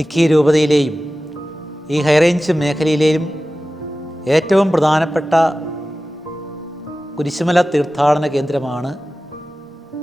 ഇടുക്കി രൂപതയിലെയും ഈ ഹൈറേഞ്ച് മേഖലയിലെയും ഏറ്റവും പ്രധാനപ്പെട്ട കുരിശുമല തീർത്ഥാടന കേന്ദ്രമാണ്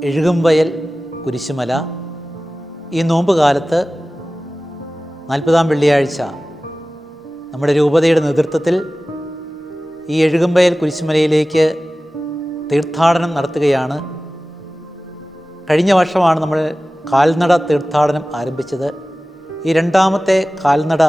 എഴുകുംവയൽ കുരിശുമല. ഈ നോമ്പ് കാലത്ത് നാൽപ്പതാം വെള്ളിയാഴ്ച നമ്മുടെ രൂപതയുടെ നേതൃത്വത്തിൽ ഈ എഴുകുംവയൽ കുരിശുമലയിലേക്ക് തീർത്ഥാടനം നടത്തുകയാണ്. കഴിഞ്ഞ വർഷമാണ് നമ്മൾ കാൽനട തീർത്ഥാടനം ആരംഭിച്ചത്. ഈ രണ്ടാമത്തെ കാൽനട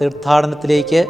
തീർത്ഥാടനത്തിലേക്ക്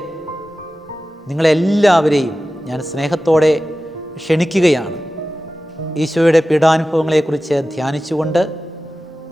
നിങ്ങളെല്ലാവരെയും ഞാൻ സ്നേഹത്തോടെ ക്ഷണിക്കുകയാണ്. ഈശോയുടെ പീഡാനുഭവങ്ങളെക്കുറിച്ച് ധ്യാനിച്ചുകൊണ്ട്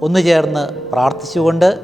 ഒന്നു ചേർന്ന് പ്രാർത്ഥിച്ചുകൊണ്ട്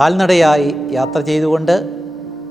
കാൽനടയായി യാത്ര ചെയ്തുകൊണ്ട്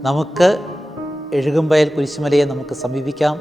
നമുക്ക് എഴുകുമ്പയൽ കുരിശുമലയെ നമുക്ക് സമീപിക്കാം.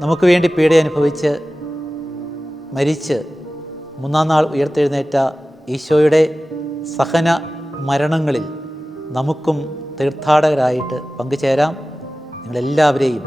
നമുക്ക് വേണ്ടി പീഡ അനുഭവിച്ച് മരിച്ച് മൂന്നാം നാൾ ഉയർത്തെഴുന്നേറ്റ ഈശോയുടെ സഹന മരണങ്ങളിൽ നമുക്കും തീർത്ഥാടകരായിട്ട് പങ്കുചേരാം. നിങ്ങളെല്ലാവരെയും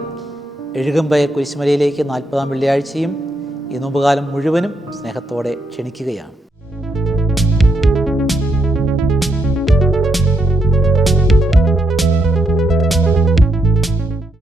എഴുകമ്പയ കുരിശുമലയിലേക്ക് നാൽപ്പതാം വെള്ളിയാഴ്ചയും ഈ മുഴുവനും സ്നേഹത്തോടെ ക്ഷണിക്കുകയാണ്.